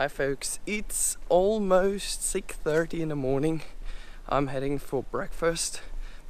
Hi folks, it's almost 6.30 in the morning. I'm heading for breakfast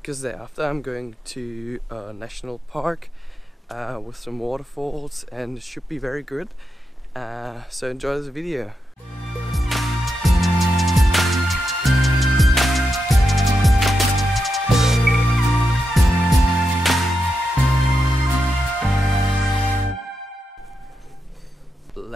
because thereafter I'm going to a national park uh, with some waterfalls and it should be very good. Uh, so enjoy this video.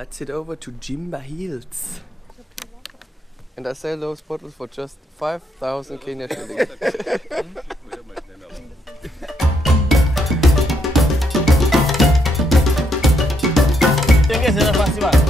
Let's head over to Shimba Hills. And I sell those bottles for just 5,000 Kenya shillings.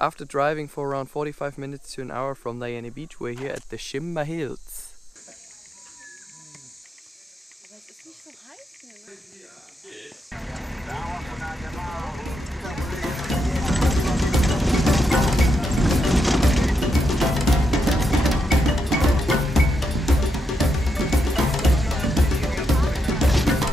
After driving for around 45 minutes to an hour from Diani Beach, we're here at the Shimba Hills.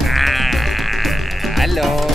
Ah, hello.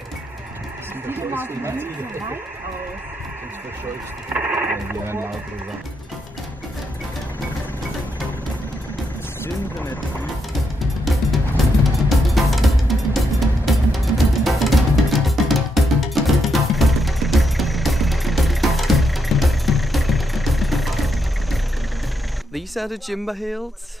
These are the Shimba Hills.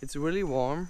It's really warm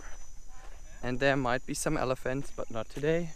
and there might be some elephants but not today.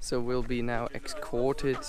So we'll be now escorted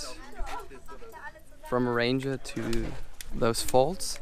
from a ranger to those falls.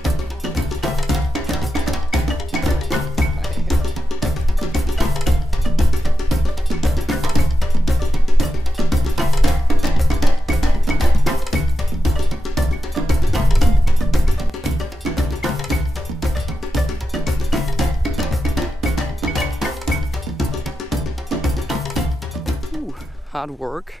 Hard work,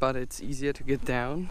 but it's easier to get down.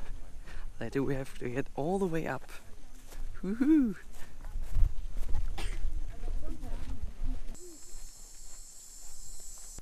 Later we have to get all the way up. Woohoo!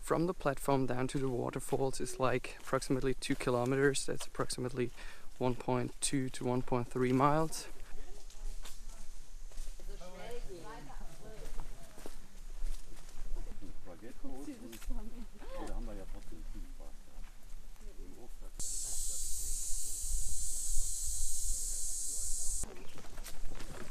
From the platform down to the waterfalls is like approximately two kilometers. That's approximately 1.2 to 1.3 miles.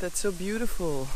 That's so beautiful.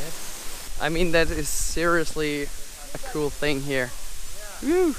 Yes. I mean, that is seriously a cool thing here. Woo!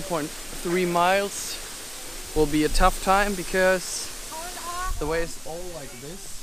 1.3 miles. Will be a tough time because the way is all like this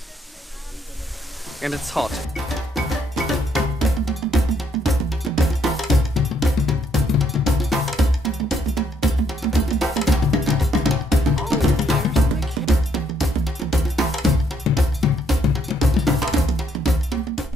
and it's hot.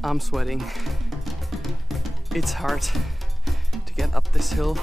I'm sweating. It's hard to get up this hill,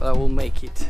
but I will make it.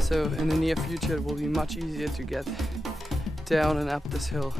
So in the near future it will be much easier to get down and up this hill.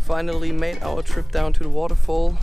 Finally made our trip down to the waterfall.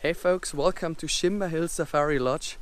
Hey folks, welcome to Shimba Hill Safari Lodge.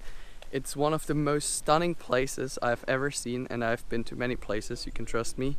It's one of the most stunning places I've ever seen and I've been to many places, you can trust me.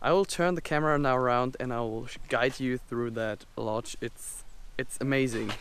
I will turn the camera now around and I will guide you through that lodge. It's it's amazing.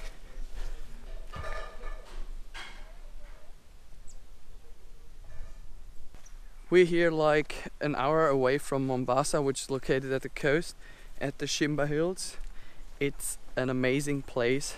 We're here like an hour away from Mombasa, which is located at the coast at the Shimba Hills. It's an amazing place.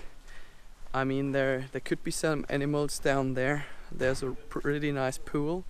I mean, there there could be some animals down there. There's a pretty nice pool.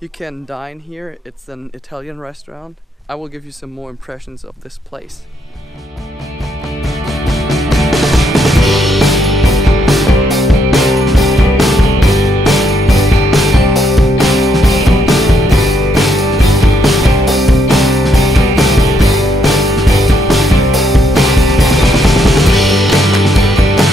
You can dine here. It's an Italian restaurant. I will give you some more impressions of this place.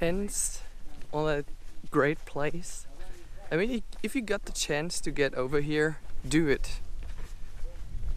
Tents on a great place. I mean, if you got the chance to get over here, do it.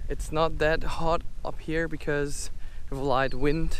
It's not that hot up here because of light wind.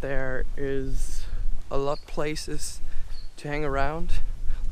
There is a lot places to hang around,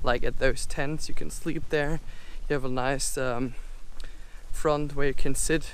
like at those tents. You can sleep there. You have a nice um, front where you can sit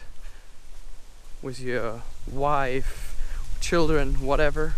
with your wife, children, whatever.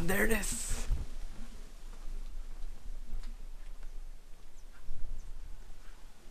And there it is.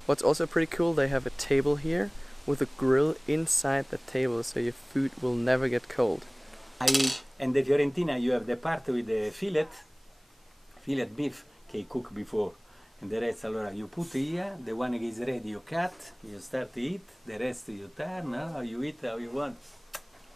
What's also pretty cool, they have a table here with a grill inside the table so your food will never get cold. I, and the Fiorentina, you have the part with the fillet, fillet beef, che cook before. And the rest, allora, you put here, the one that is ready, you cut, you start to eat, the rest you turn, no? you eat how you want.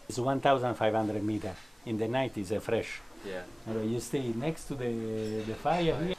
It's 1,500 meter. In the night it's uh, fresh. Yeah. Allora, you stay next to the, the fire here.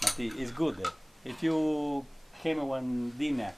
But it's good. If you came one dinner,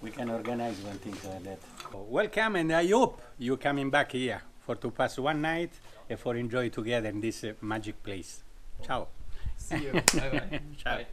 we can organize one thing like that. Welcome, and I hope you're coming back here for to pass one night and for enjoy together in this uh, magic place. Ciao. See you. bye bye. Ciao. Bye.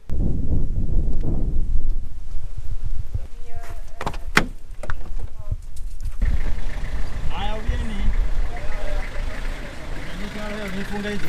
Nifunga hizo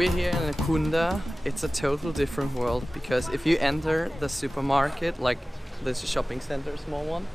We're here in Kunda. It's a total different world because if you enter the supermarket, like a shopping center, small one,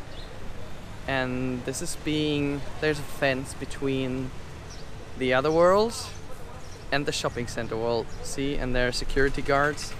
and this is being there's a fence between the other world and the shopping center world. See, and there are security guards.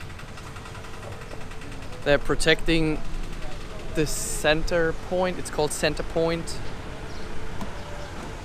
They're protecting the center point. It's called center point.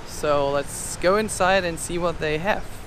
So let's go inside and see what they have.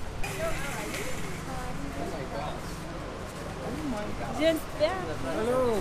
Just there. Hello.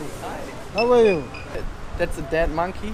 How are you? That's a dead monkey.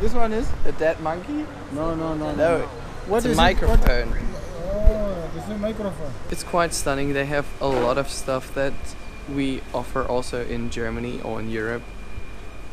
This one is? A dead monkey? No, no, no. No, What it's is a it? Microphone. Oh, this is a microphone. It's quite stunning. They have a lot of stuff that we offer also in Germany or in Europe.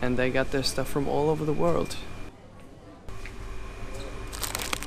And they got their stuff from all over the world.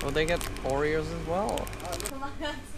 Oh, they got Oreos as well.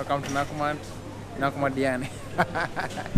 Welcome to Nakumatt. Nakumadiani.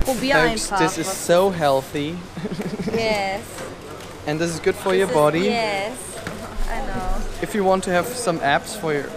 Probier Folks, this is so healthy yes. and this is good for your body. Yes. I know. If you want to have some abs for your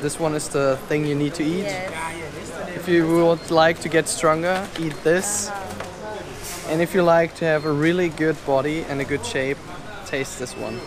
this one is the thing you need to eat. Yes. If you would like to get stronger, eat this. Uh-huh. And if you like to have a really good body and a good shape, taste this one.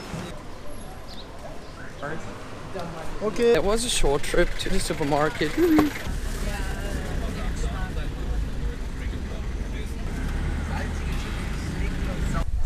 Okay. It was a short trip to the supermarket.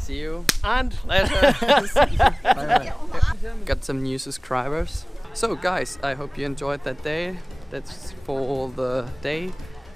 See you and later. Got some new subscribers. So guys, I hope you enjoyed that day. That's for the day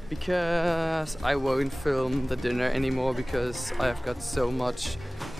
because I won't film the dinner anymore because I've got so much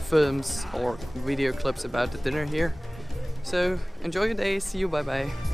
films or video clips about the dinner here. So enjoy your day. See you. Bye bye.